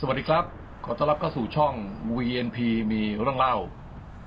สวัสดีครับ ขอต้อนรับเข้าสู่ช่อง VNP มีเรื่องเล่า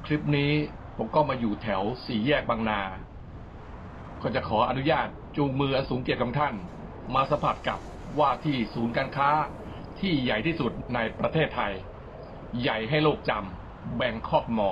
คลิปนี้ผมก็มาอยู่แถวสี่แยกบางนา ก็จะขออนุญาตจูงมืออสูงเกียรติของท่าน มาสัมผัสกับว่าที่ศูนย์การค้าที่ใหญ่ที่สุดในประเทศไทย ใหญ่ให้โลกจำแบงคอกมอ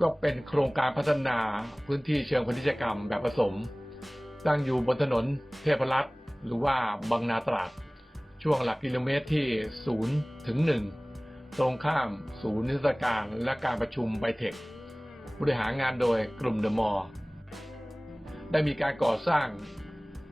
ก็เป็นโครงการพัฒนาพื้นที่เชิงพาณิชยกรรมแบบผสม ตั้งอยู่บนถนนเทพรัตน์หรือว่าบางนาตราด ช่วงหลักกิโลเมตรที่ 0 ถึง 1 ตรงข้ามศูนย์นิทรรศการและการประชุมไบเทคบริหารงานโดยกลุ่มเดอะมอลได้มีการก่อสร้าง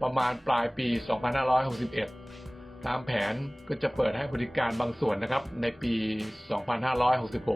ประมาณปลายปี 2561 ตามแผนก็จะเปิดให้บริการบางส่วนนะครับในปี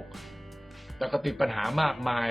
2566 แต่ก็ติดปัญหามากมาย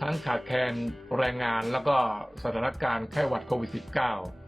ทั้งขาดแคลนแรงงานแล้วก็สถานการณ์ไข้หวัดโควิด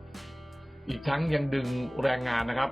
-19 อีกทั้งยังดึงแรงงานนะครับ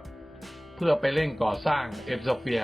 เพื่อไปเร่งก่อสร้างเอฟโซเฟีย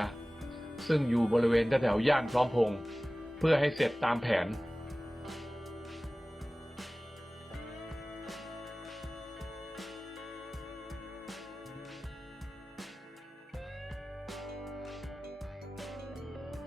ซึ่งอยู่บริเวณแถวๆย่านพร้อมพงษ์เพื่อให้เสร็จตามแผน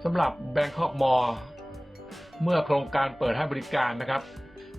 สำหรับ Bangkok Mall เมื่อโครงการเปิดให้บริการนะครับ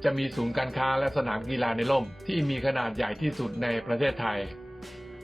จะมีศูนย์การค้าและสนามกีฬาในร่ม ที่มีขนาดใหญ่ที่สุดในประเทศไทย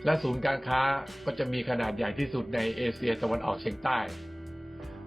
และศูนย์การค้าก็จะมีขนาดใหญ่ที่สุดในเอเชียตะวันออกเฉียงใต้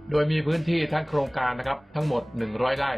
โดยมีพื้นที่ทั้งโครงการนะครับทั้งหมด 100 ไร่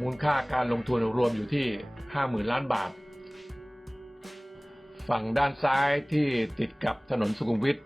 มูลค่าการลงทุนรวมอยู่ที่ 50,000 ล้านบาท ฝั่งด้านซ้ายที่ติดกับถนนสุขุมวิท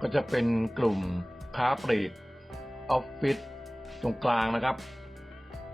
ก็จะเป็นกลุ่มค้าปลีกออฟฟิศตรงกลางนะครับ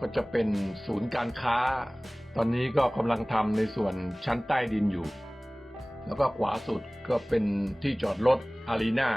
ก็จะเป็นศูนย์การค้า ตอนนี้ก็กำลังทำในส่วนชั้นใต้ดินอยู่ แล้วก็ขวาสุดก็เป็นที่จอดรถอารีนา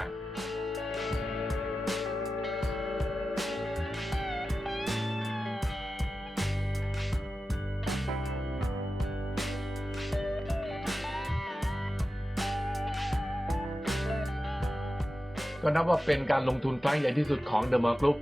ก็นับว่าเป็นการลงทุนครั้งใหญ่ที่สุดของเดอะมอลล์กรุ๊ป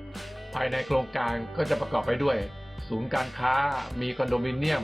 ภายในโครงการก็จะประกอบไปด้วย ศูนย์การค้ามีคอนโดมิเนียม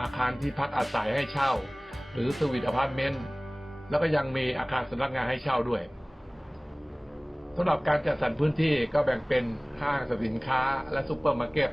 อาคารที่พักอาศัยให้เช่า หรือสวีทอพาร์ตเมนต์แล้วก็ยังมีอาคารสำนักงานให้เช่าด้วยสำหรับการจัดสรรพื้นที่ก็แบ่งเป็นห้างสรรพสินค้าและซูเปอร์มาร์เก็ต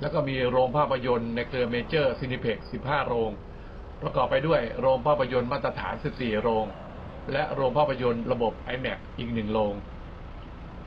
แล้วก็มีโรงภาพยนตร์ในเครือเมเจอร์ซินิเพ็ก15 โรง ประกอบไปด้วยโรงภาพยนตร์มาตรฐาน 14 โรง และโรงภาพยนตร์ระบบ IMAX อีกหนึ่งโรง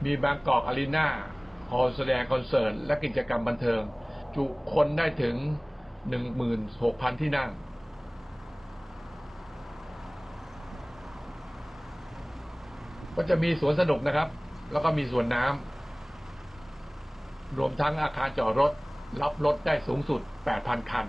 มีบางกอกอารีนาฮอลล์แสดงคอนเสิร์ตและกิจกรรมบันเทิง จุคนได้ถึง 16,000 ที่นั่ง ก็จะมีสวนสนุกนะครับ แล้วก็มีสวนน้ำรวมทั้งอาคารจอดรถ รับรถได้สูงสุด 8,000 คัน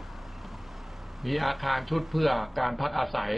มีอาคารชุดเพื่อการพักอาศัย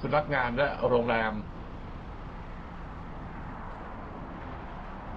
สำนักงานและโรงแรม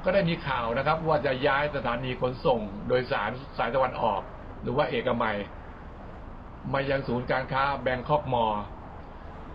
ก็ได้มีข่าวนะครับ ว่าจะย้ายสถานีขนส่งโดยสารสายตะวันออก หรือว่าเอกมัย มายังศูนย์การค้าแบงคอกมอ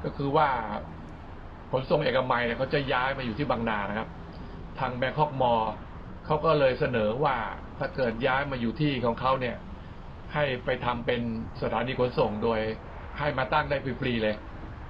ก็คือว่า ขนส่งเอกมัยเนี่ยเขาจะย้ายมาอยู่ที่บางนานะครับ ทางแบงคอกมอเขาก็เลยเสนอว่าถ้าเกิดย้ายมาอยู่ที่ของเขาเนี่ย ให้ไปทำเป็นสถานีขนส่งโดยให้มาตั้งได้ฟรีๆเลย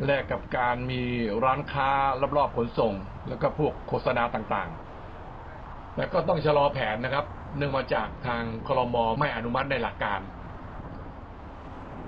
แลกกับการมีร้านค้ารอบๆขนส่ง แล้วก็พวกโฆษณาต่างๆ แล้วก็ต้องชะลอแผนนะครับ เนื่องมาจากทางคลมไม่อนุมัติในหลักการ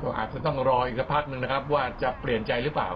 ก็อาจจะต้องรออีกสักพักหนึ่งนะครับ ว่าจะเปลี่ยนใจหรือเปล่า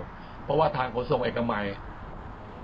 เพราะว่าทางขนส่งเอกมัย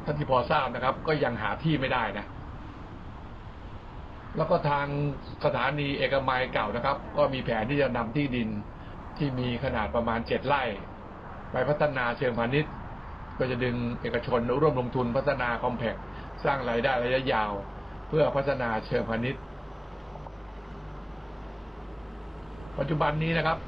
ท่านที่พอทราบนะครับ ก็ยังหาที่ไม่ได้นะ แล้วก็ทางสถานีเอกมัยเก่านะครับ ก็มีแผนที่จะนำที่ดินที่มีขนาดประมาณเจ็ดไร่ ไปพัฒนาเชิงพาณิชย์ ก็จะดึงเอกชนร่วมลงทุนพัฒนาคอมแพคสร้างรายได้ระยะยาว เพื่อพัฒนาเชิงพาณิชย์ ปัจจุบันนี้นะครับ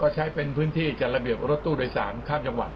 ก็ใช้เป็นพื้นที่จัดระเบียบรถตู้โดยสารข้ามจังหวัด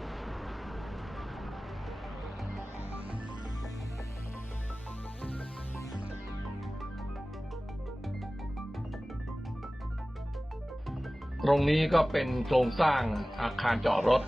ตรงนี้ก็เป็นโครงสร้างอาคารจอดรถ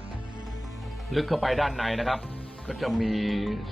ลึกเข้าไปด้านในนะครับ ก็จะมี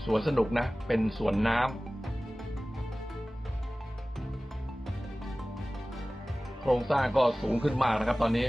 สวนสนุกนะ เป็นสวนน้ำโครงสร้างก็สูงขึ้นมากนะครับตอนนี้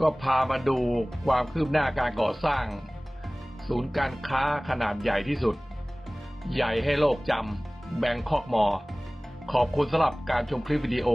ก็พามาดูความคืบหน้าการก่อสร้าง ศูนย์การค้าขนาดใหญ่ที่สุด ใหญ่ให้โลกจำแบงคอกมอขอบคุณสำหรับการชมคลิปวิดีโอ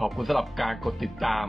ขอบคุณสำหรับการกดติดตาม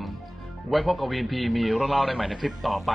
ไว้พบกับวีนพีมีเรื่องเล่าในใหม่ในคลิปต่อไป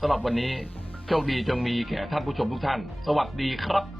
สำหรับวันนี้โชคดีจงมีแก่ท่านผู้ชมทุกท่าน สวัสดีครับ